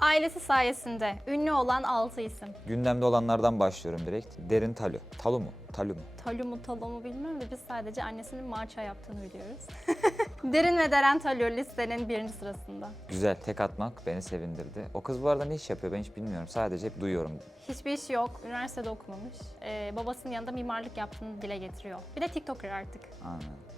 Ailesi sayesinde ünlü olan 6 isim. Gündemde olanlardan başlıyorum direkt. Derin Talu. Talu mu? Talu mu? Talu mu Talu mu bilmiyorum da biz sadece annesinin marça yaptığını biliyoruz. Derin ve Deren Talu listenin birinci sırasında. Güzel. Tek atmak beni sevindirdi. O kız bu arada ne iş yapıyor ben hiç bilmiyorum. Sadece hep duyuyorum. Hiçbir iş yok, üniversitede okumamış. Ee, babasının yanında mimarlık yaptığını dile getiriyor. Bir de TikToker artık. Aynen.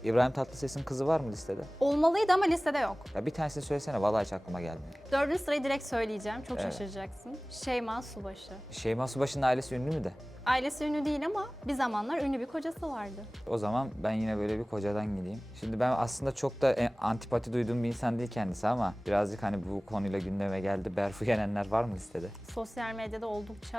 İbrahim Tatlıses'in kızı var mı listede? Olmalıydı ama listede yok. Ya bir tanesini söylesene. Vallahi hiç aklıma gelmiyor. Dördüncü sırayı direkt söyleyeceğim, çok Evet. şaşıracaksın. Şeyma Subaşı. Şeyma Subaşı'nın ailesi ünlü mü de? Ailesi ünlü değil ama bir zamanlar ünlü bir kocası vardı. O zaman ben yine böyle bir kocadan gideyim. Şimdi ben aslında çok da e, antipati duyduğum bir insan değil kendisi ama birazcık hani bu konuyla gündeme geldi. Berfu Yenenler var mı listede? Sosyal medyada oldukça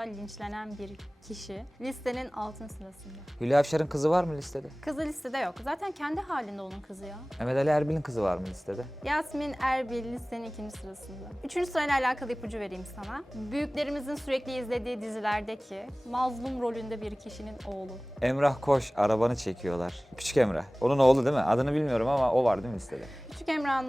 linçlenen bir kişi. Listenin altın sırasında. Hülya Avşar'ın kızı var mı listede? Kızı listede yok. Zaten kendi halinde onun kızı ya. Mehmet Ali Erbil'in kızı var mı listede? Yasmin Erbil listenin ikinci sırasında. Üçüncü sırayla alakalı ipucu vereyim sana. Büyüklerimizin sürekli izlediği dizilerdeki mazlum rolünde bir kişinin oğlu. Emrah Koş arabanı çekiyorlar. Küçük Emrah. Onun oğlu değil mi? Adını bilmiyorum ama o var değil mi listede? Küçük Emrah'ın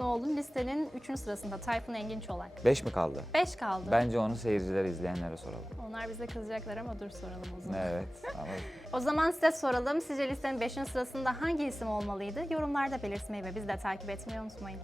oğlu listenin üçüncü sırasında Tayfun Engin Çolak. 5 mi kaldı? Beş kaldı. Bence onu seyirciler izleyenlere soralım. Onlar bize kızacaklar ama dur soralım o zaman. Evet. Ama O zaman size soralım. Sizce listenin 5. sırasında hangi isim olmalıydı? Yorumlarda belirtmeyi ve bizi de takip etmeyi unutmayın.